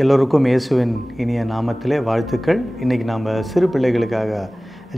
எல்லோருக்கும் இயேசுவின் இனிய நாமத்திலே வாழ்த்துக்கள். இன்றைக்கி நாம் சிறு பிள்ளைகளுக்காக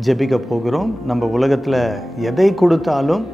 ஜெபிக்க போகிறோம். நம்ம உலகத்தில் எதை கொடுத்தாலும்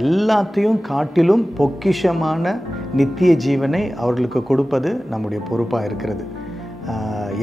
எல்லாத்தையும் காட்டிலும் பொக்கிஷமான நித்திய ஜீவனை அவர்களுக்கு கொடுப்பது நம்முடைய பொறுப்பாக இருக்கிறது.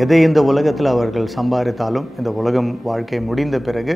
எதை இந்த உலகத்தில் அவர்கள் சம்பாதித்தாலும் இந்த உலகம் வாழ்க்கை முடிந்த பிறகு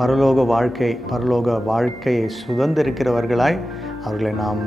பரலோக வாழ்க்கை பரலோக வாழ்க்கையை சுதந்திரிக்கிறவர்களாய் அவர்களை நாம்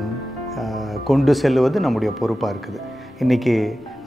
கொண்டு செல்லுவது நம்முடைய பொறுப்பாக இருக்குது. இன்றைக்கி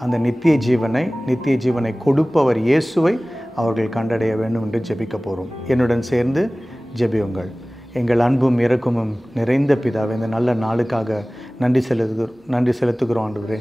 அந்த நித்திய ஜீவனை நித்திய ஜீவனை கொடுப்பவர் இயேசுவை அவர்கள் கண்டடைய வேண்டும் என்று ஜெபிக்க போகிறோம் என்னுடன் சேர்ந்து ஜெபியுங்கள். எங்கள் அன்பும் இறக்கமும் நிறைந்த பிதாவை இந்த நல்ல நாளுக்காக நன்றி செலுத்துகிறோம் நன்றி செலுத்துகிறோம் ஆண்டவரே.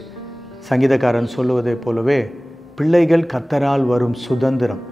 சங்கீதக்காரன் சொல்லுவதைப் போலவே பிள்ளைகள் கத்தரால் வரும் சுதந்திரம்.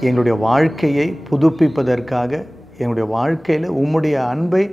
எங்களுடைய வாழ்க்கையை புதுப்பிப்பதற்காக எங்களுடைய வாழ்க்கையில் உம்முடைய அன்பை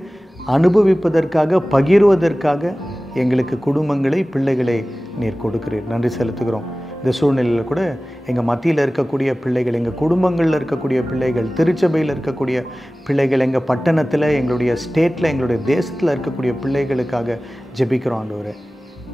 அனுபவிப்பதற்காக பகிர்வதற்காக எங்களுக்கு குடும்பங்களை பிள்ளைகளை நீர் கொடுக்கிறீர். நன்றி செலுத்துகிறோம். இந்த சூழ்நிலையில் கூட எங்கள் மத்தியில் இருக்கக்கூடிய பிள்ளைகள் எங்கள் குடும்பங்களில் இருக்கக்கூடிய பிள்ளைகள் திருச்சபையில் இருக்கக்கூடிய பிள்ளைகள் எங்கள் பட்டணத்தில் எங்களுடைய ஸ்டேட்டில் எங்களுடைய தேசத்தில் இருக்கக்கூடிய பிள்ளைகளுக்காக ஜெபிக்கிறோம் ஆண்டவர்.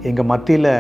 எங்கள் மத்தியில்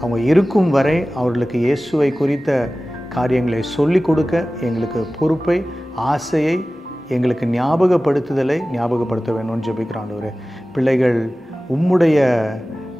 அவங்க இருக்கும் வரை அவர்களுக்கு இயேசுவை குறித்த காரியங்களை சொல்லிக் கொடுக்க எங்களுக்கு பொறுப்பை ஆசையை எங்களுக்கு ஞாபகப்படுத்துதலை ஞாபகப்படுத்த வேணும்னு ஜெபிக்கிறான் ஆண்டவரே. பிள்ளைகள் உம்முடைய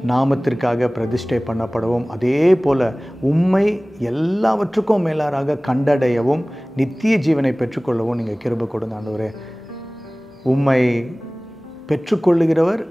நாமத்திற்காக பிரதிஷ்டை பண்ணப்படவும். அதே போல் உண்மை எல்லாவற்றுக்கும் மேலாராக கண்டடையவும் நித்திய ஜீவனை பெற்றுக்கொள்ளவும் நீங்கள் கிருப கொடுங்க ஆண்டவரே. உம்மை பெற்றுக்கொள்ளுகிறவர்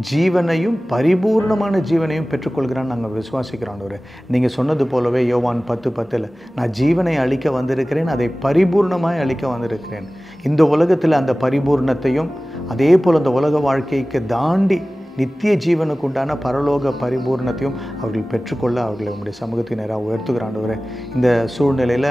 ஜீவனையும் பரிபூர்ணமான ஜீவனையும் பெற்றுக்கொள்கிறான்னு நாங்கள் விசுவாசிக்கிறோம் ஒரு நீங்கள் சொன்னது போலவே யோவான் பத்து பத்தில் நான் ஜீவனை அழிக்க வந்திருக்கிறேன் அதை பரிபூர்ணமாய் அழிக்க வந்திருக்கிறேன். இந்த உலகத்தில் அந்த பரிபூர்ணத்தையும் அதே போல் அந்த உலக வாழ்க்கைக்கு தாண்டி நித்திய ஜீவனுக்கு உண்டான பரலோக பரிபூர்ணத்தையும் அவர்கள் பெற்றுக்கொள்ள அவர்களை உங்களுடைய சமூகத்தின் நேராக இந்த சூழ்நிலையில்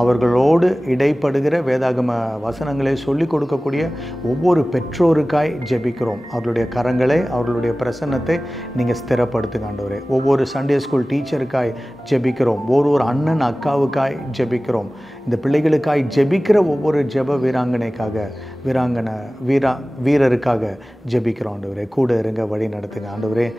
அவர்களோடு இடைப்படுகிற வேதாகம வசனங்களை சொல்லிக் கொடுக்கக்கூடிய ஒவ்வொரு பெற்றோருக்காய் ஜெபிக்கிறோம். அவர்களுடைய கரங்களை அவர்களுடைய பிரசன்னத்தை நீங்கள் ஸ்திரப்படுத்துங்க ஆண்டவரே. ஒவ்வொரு சண்டே ஸ்கூல் டீச்சருக்காய் ஜெபிக்கிறோம். ஒரு ஒரு அண்ணன் அக்காவுக்காய் ஜெபிக்கிறோம். இந்த பிள்ளைகளுக்காய் ஜெபிக்கிற ஒவ்வொரு ஜெப வீராங்கனைக்காக வீராங்கனை வீரா வீரருக்காக ஜெபிக்கிறோம் ஆண்டவரே. கூட இருங்க வழி நடத்துங்க. ஆண்டவரே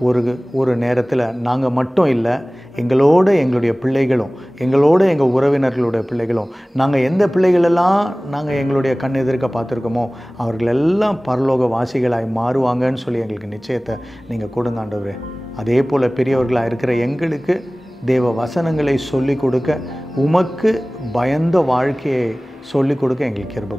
ஒரு ஒரு நேரத்தில் நாங்கள் மட்டும் இல்லை எங்களோட எங்களுடைய பிள்ளைகளும் எங்களோட எங்கள் உறவினர்களுடைய பிள்ளைகளும் நாங்கள் எந்த பிள்ளைகளெல்லாம் நாங்கள் எங்களுடைய கண் எதிர்க்க பார்த்துருக்கோமோ அவர்கள் எல்லாம் பரலோக வாசிகளாய் மாறுவாங்கன்னு சொல்லி எங்களுக்கு நிச்சயத்தை நீங்கள் கொடுங்க ஆண்டவரே. அதே போல் பெரியவர்களாக இருக்கிற எங்களுக்கு தேவ வசனங்களை சொல்லிக் கொடுக்க உமக்கு பயந்த வாழ்க்கையை சொல்லிக் கொடுக்க எங்களுக்கு கிருபை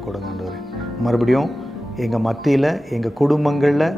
கொடுங்க ஆண்டவரே. மறுபடியும் எங்கள் மத்தியில் எங்கள் குடும்பங்களில்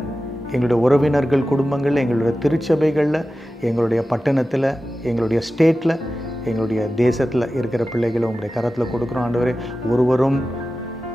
எங்களுடைய உறவினர்கள் குடும்பங்களில் எங்களுடைய திருச்சபைகளில் எங்களுடைய பட்டணத்தில் எங்களுடைய ஸ்டேட்டில் எங்களுடைய தேசத்தில் இருக்கிற பிள்ளைகளை உங்களுடைய கரத்தில் கொடுக்குறோம். ஆண்டவரே ஒருவரும்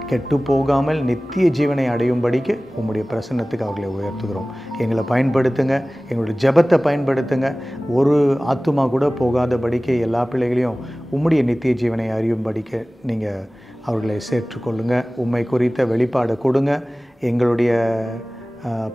கெட்டு போகாமல் நித்திய ஜீவனை அடையும்படிக்கு உம்முடைய பிரசன்னத்துக்கு அவர்களை உயர்த்துகிறோம். எங்களை பயன்படுத்துங்க எங்களுடைய ஜெபத்தை பயன்படுத்துங்க. ஒரு ஆத்துமா கூட போகாதபடிக்கு எல்லா பிள்ளைகளையும் உம்முடைய நித்திய ஜீவனை அறியும்படிக்கு நீங்கள் அவர்களை சேர்த்துக்கொள்ளுங்க. உண்மை குறித்த வெளிப்பாடை கொடுங்க. எங்களுடைய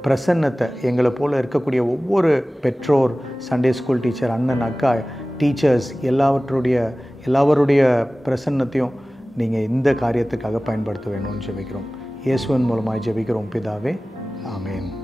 பிரசன்னத்தை எங்களை போல் இருக்கக்கூடிய ஒவ்வொரு பெற்றோர் சண்டே ஸ்கூல் டீச்சர் அண்ணன் அக்கா டீச்சர்ஸ் எல்லாவற்றுடைய எல்லாவருடைய பிரசன்னத்தையும் நீங்கள் இந்த காரியத்துக்காக பயன்படுத்த வேணும்னு ஜெபிக்கிறோம். இயேசுவன் மூலமாக ஜெபிக்கிறோம் பிதாவே. ஆமேன்.